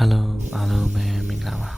Hello အားလုံးပဲမင်္ဂလာပါ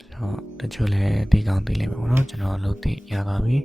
ကျွန်တော်တချို့လည်းဒီကောင်းသိလိမ့်မယ်ပေါ့နော်ကျွန်တော်လုပ်သိရပါပြီ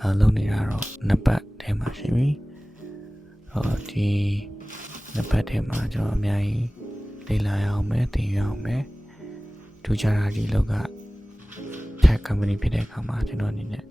အဲလုပ်နေတာတော့နှစ်ပတ်ထဲမှာရှိပြီဟောဒီနှစ်ပတ်ထဲမှာကျွန်တော်အများကြီးလေ့လာရအောင်ပဲသင်ရအောင်ပဲထူးခြားတာဒီလောက်က tech company ဖြစ်တဲ့အခါမှာကျွန်တော်အနေနဲ့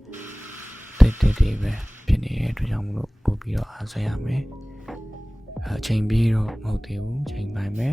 တိတ်တိတ်တွေပဲဖြစ်နေတဲ့အတွက်ကြောင့်မလို့ပို့ပြီးတော့အားဆက်ရမယ် အချိန်ပြီးတော့မဟုတ်သေးဘူးချိန်ပိုင်းပဲ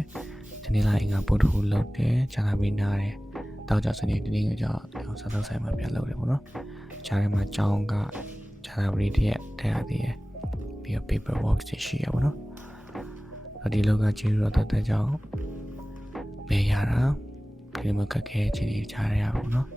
ဒီနေ့လိုက်ငါပို့ထုတ်လုပ်တယ်ဂျာနာဘီနာတယ်တောက်ကြစနေဒီနေ့ကကြောင့်စားတော့ဆိုင်မှာပြန်လုပ်တယ်ပေါ့နော်ဂျာထဲမှာကြောင်းကဂျာနာဘီတရက်ထည့်ရသေးတယ်ပြီးတော့ paper work တွေရှိရပေါ့နော်အဲ့ဒီလောက်ကကျေးဇူးတော်တဲ့ကြောင့်ပဲရတာဒီမှာခက်ခဲခြင်းတွေကြားရရပါပေါ့နော်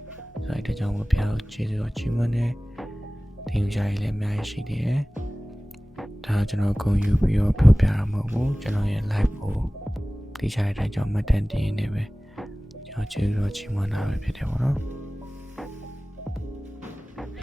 ဆိုတော့အဲ့ဒါကြောင့်မပြောကျေးဇူးတော်ချီးမွမ်းတယ်တင်ကြရည်လည်းအများကြီးရှိသေးတယ် ဒါကျွန်တော်ဂုဏ်ယူပြီးတော့ပြောပြတာမဟုတ်ဘူးကျွန်တော်ရဲ့ live ကိုတိကျတဲ့အတိုင်းကျွန်တော်မှတ်တမ်းတင်နေပဲကျွန်တော်ကျေးဇူးတော်ချီးမွမ်းတာပဲဖြစ်တယ်ပေါ့နော်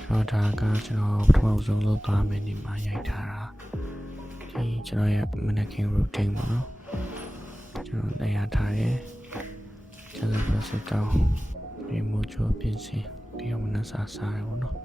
ဆိုတော့ဒါကကျွန်တော်ပထမဆုံးလုပ်သွားမယ်နေမှာရိုက်ထားတာဒီကျွန်တော်ရဲ့ mannequin routine ပေါ့နော်ကျွန်တော်တရားထားတယ်ကျွန်တော်ပြစစ်တော့ဒီမိုချိုပြင်စင်ပြီးတော့မနက်စာစားရပေါ့နော်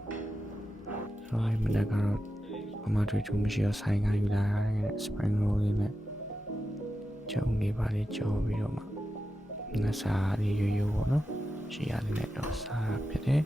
ဆိုတော့ဒီမနက်ကတော့အ မတွေ့ချူမရှိတော့ဆိုင်ကယူလာရတဲ့ spring roll လေးနဲ့ကျုံလေးပါလေးကြောပြီးတော့မှငါစားလေးရိုးရိုးပေါ့နော်ရှိရလေးနဲ့တော့စားရဖြစ်တယ်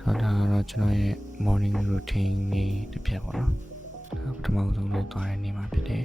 ဆိုတော့ဒါကတော့ကျွန်တော်ရဲ့ morning routine နေ့တစ်ပြက်ပေါ့နော်ဒါပထမဆုံးလုပ်သွားတဲ့နေ့မှာဖြစ်တယ်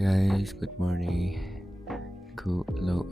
guys, good morning. ခုလို့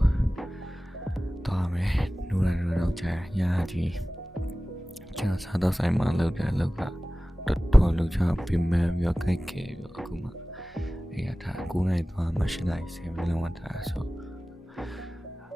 တော့မယ်နူရရတော့ကြာညာကြီးကျွန်တော်စားတော့ဆိုင်မှာလုပ်တဲ့အလုပ်ကတော်တော်လုပ်ချပြင်မဲ့ပြီးတော့ခိုက်ခဲပြီးတော့အခုမှအဲ့ရတာ9နိုင်သွားမှ8နိုင်7လောက်တာဆို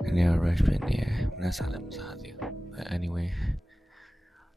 အနေနဲ့ rush ဖြစ်နေတယ်မနေ့စားလည်းမစားသေးဘူး but anyway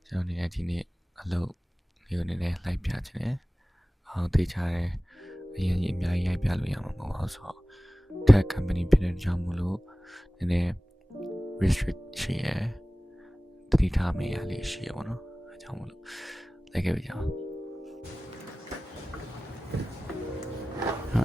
ကျွန်တော်နေရာဒီနေ့အလုပ်လေးကိုနည်းနည်းလိုက်ပြချင်တယ်အောင်သိချတယ် အရင်ကြီးအများကြီးရိုက်ပြလို့ရမှာမဟုတ်အောင်ဆိုတော့ tech company ဖြစ်တဲ့ကြောင့်မလို့နည်းနည်း restrict ရှိရယ်တတိထားမရလေးရှိရပါတော့အဲကြောင့်မလို့လိုက်ခဲ့ပြီကြောင်း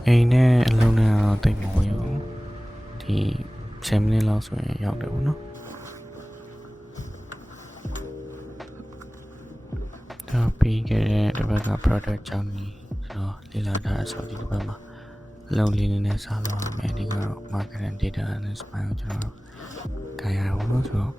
အိမ်နဲ့အလုံးနဲ့တော့တိတ်မဝင်ဘူးဒီ10မိနစ်လောက်ဆိုရင်ရောက်တယ်ပေါ့နော်ဒါပြီးခဲ့တဲ့တစ်ပတ်က product ကြောင့်ဒီ ကျွန်တော်လေ့လာထားဆိုဒီတစ်ပတ်မှာအလုပ်လေးနည်းနည်းစားတော့မယ်ဒီကတော့ market and data analyst ပိုင်းကိုကျွန်တော်ခိုင်ရအောင်လို့ဆိုတော့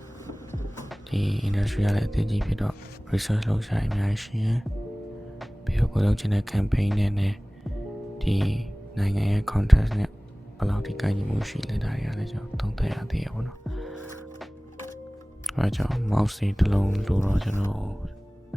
ဒီ industry ကလည်းအသေးကြီးဖြစ်တော့ research လုပ်ရှာအများကြီးရှိရင်ပြီးတော့ကိုလုပ်ချင်တဲ့ campaign နဲ့နဲ့ဒီနိုင်ငံရဲ့ contract နဲ့ဘယ်လောက်ထိကိုင်းညီမှုရှိလဲဒါတွေကလည်းကျွန်တော်သုံးသပ်ရသေးရပါတော့အဲကြောင့် mouse တွေတစ်လုံးလိုတော့ကျွန်တော်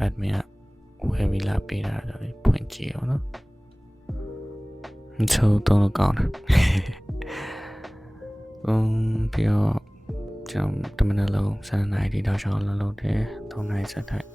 admin က ဝယ်ပြီးလာပေးတာတော့ဖွင့်ကြည့်အောင်နော်မချိုးတော့ကောင်းတယ်အမ်ပြီးတော့ကျွန်တော်တမန်လုံး7နိုင်ဒီတော့ရှောင်းလုံးလုံးတယ်3နိုင်ဆက်ထိုက်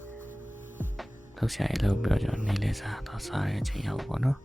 လောက်ရှာရလို့ပြီးတော့ကျွန်တော်နေလဲစားတော့စားရချိန်ရောက်ပေါ့နော်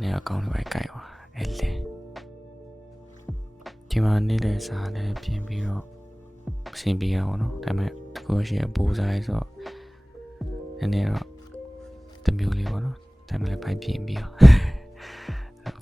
နေအကောင်းတွေပဲကြိုက်ပါအဲ့လေဒီမှာနေလဲစားလည်းပြင်ပြီးတော့အဆင်ပြေရပါတော့ဒါပေမဲ့တကူရှိအပူစားရဲဆိုတော့ နည်းနည်းတော့တမျိုးလေးပေါ့နော်ဒါပေမဲ့လည်းပိုက်ပြင်ပြီးတော့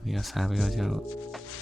ပြီးတော့စားပြီးတော့ကျွန်တော်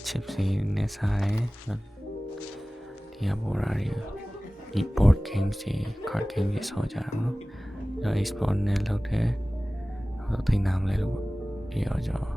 chips တွေနဲ့စားတယ်ဒီကဘော်ရာတွေဒီ board games တွေ card games တွေဆောကြတာပေါ့နော်ကျွန်တော် export နဲ့လုပ်တယ်ဟိုသိနာမလဲလို့ပြီးတော့ကျွန်တော်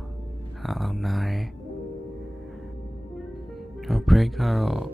အောင်နားတယ်ကျွန်တော် break ကတော့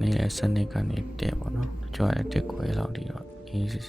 နေ့လယ်7နှစ်ကနေတက်ပေါ့နော်တချို့ကလည်းတက်ခွဲလောက်ဒီတော့ easy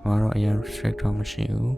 စီကျွန်တော်ကတော့အရင် strict တော့မရှိဘူး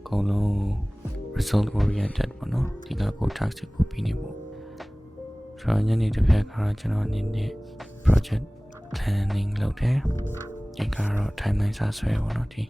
အကုန်လုံး result oriented ပေါ့နော်ဒီကကို task ကိုပြီးနေဖို့ဆိုတော့ညနေတစ်ဖက်ကတော့ကျွန်တော်အနေနဲ့ project planning လုပ်တယ်ဒီကတော့ timeline စဆွဲပေါ့နော်ဒီ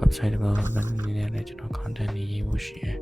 website development အနေနဲ့လည်းကျွန်တော် content တွေရေးဖို့ရှိတယ်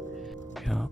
ပြီးတော့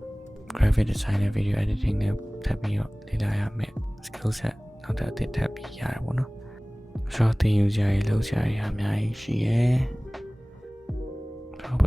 graphic design နဲ့ video editing နဲ့ထပ်ပြီးတော့လေ့လာရမယ် skill set နောက်တစ်အသစ်ထပ်ပြီးရတယ်ပေါ့နော် short တင်ယူကြရည်လောက်ကြရည်အများကြီးရှိရယ်တော့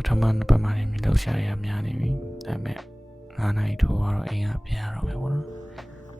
ပထမနှစ်ပတ်မှနေမြလောက်ကြရည်အများနေပြီဒါပေမဲ့9နိုင်ထိုးကတော့အိမ်ကပြန်ရတော့မယ်ပေါ့နော်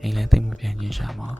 အိမ်လည်းတိတ်မပြန်ချင်းရှာမအောင်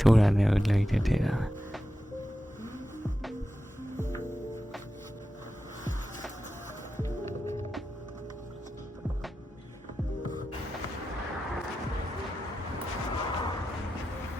ထိုးတာနဲ့လိုက်တဲ့ထဲတာ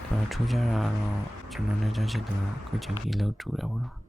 တော့ထူးခြားတာတော့ကျွန်တော်နဲ့ကြောက်ရှိသူကအခုချိန်ကြီးလှုပ်ထူတယ်ပေါ့နော်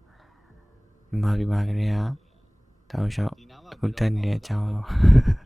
မြန်မာပြည်မှာကလေးကတောက်လျှောက်အခုတက်နေတဲ့အကြောင်း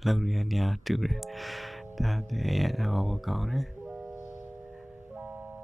လှုပ်နေတဲ့နေရာတူတယ်ဒါတည်းရဲ့တော့ကောင်းတယ်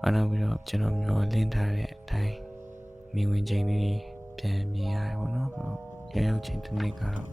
အဲ့တော့ပြီးတော့ကျွန်တော်မျောလင့်ထားတဲ့အတိုင်းနေဝင်ချိန်လေးတွေပြန်မြင်ရတယ်ပေါ့နော်ရရောက်ချိန်တစ်နေ့ကတော့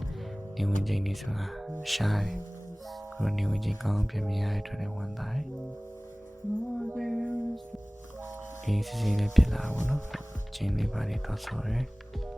နေဝင်ချိန်လေးဆိုတာရှားတယ်ခုနေဝင်ချိန်ကောင်းပြန်မြင်ရတဲ့အတွက်လည်းဝမ်းသာတယ်အေးစစ်စစ်လေးဖြစ်လာတာပေါ့နော်။ချင်းလေးပါလေးတော့ဆော်ရယ်။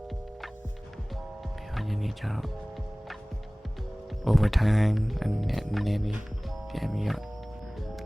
ပြောင်းနေကြတော့ overtime အနေနဲ့လေးပြန်ပြီးတော့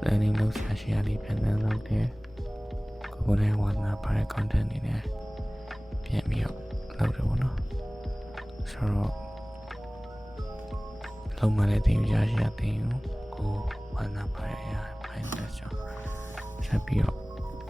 learning လုပ်ဆရာရှိရလေးပြန်နှံလုပ်တယ်။ကိုယ်တိုင်ဝါနာပါတဲ့ content တွေနဲ့ပြန်ပြီးတော့လုပ်တယ်ပေါ့နော်။ဆိုတော့လုံးမလေးတင်ရရှိရတင်ကိုဝါနာပါတဲ့အရာပိုင်းနဲ့ကြောင့်ဆက်ပြီးတော့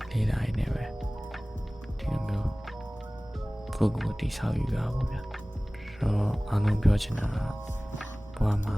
လေးတိုင်းနဲ့ပဲဒီလိုမျိုးကိုယ့်ကိုယ်တိဆောက်ယူရပါဗျာဆို တော့အားလုံးပြောချင်တာကဘဝမှာ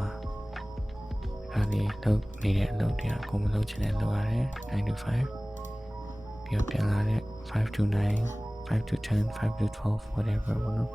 ဒါလေးလုပ်နေတဲ့အလုပ်တွေကကိုယ်မလုပ်ချင်တဲ့လုပ်ရတယ်9 to 5ပြီးတော့ပြန်လာတဲ့5 to 9 5 to 10 5 to 12 whatever ဘောနော်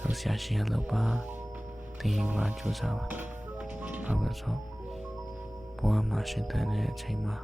လောက်ဆရာရှိရလောက်ပါတင်ယူပါကြိုးစားပါဟုတ်ကဲ့ဆိုဘဝမှာရှင်သန်တဲ့အချိန်မှာ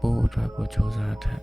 ပို့အတွက်ကိုစူးစမ်းတဲ့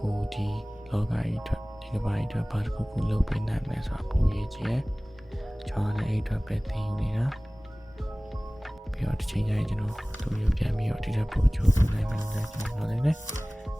ကိုဒီလောကကြီးအတွက် ဒီကမ္ဘာကြီးအတွက်ဘာတစ်ခုခုလုပ်ပေးနိုင်မယ်ဆိုတာပိုရည်ကြီးရဲ့ကျွန်တော်လည်းအဲ့အတွက်ပဲသင်ယူနေတာပြီးတော့တစ်ချိန်ကျရင်ကျွန်တော်သူမျိုးပြန်ပြီးတော့ဒီတက်ပို့ကြိုးပမ်းနိုင်မယ်လို့ကျွန်တော်လည်းဒါ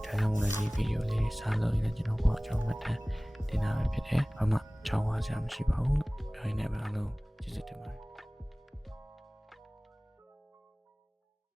ကြောင့်မလို့ဒီဗီဒီယိုလေးစားလို့ရင်ကျွန်တော်ပေါ့အကြောင်းမှတ်တမ်းတင်တာပဲဖြစ်တယ်ဘာမှချောင်းဝါစရာမရှိပါဘူးလို့ပြောရင်းနဲ့ပဲအားလုံးကျေးဇူးတင်ပါတယ်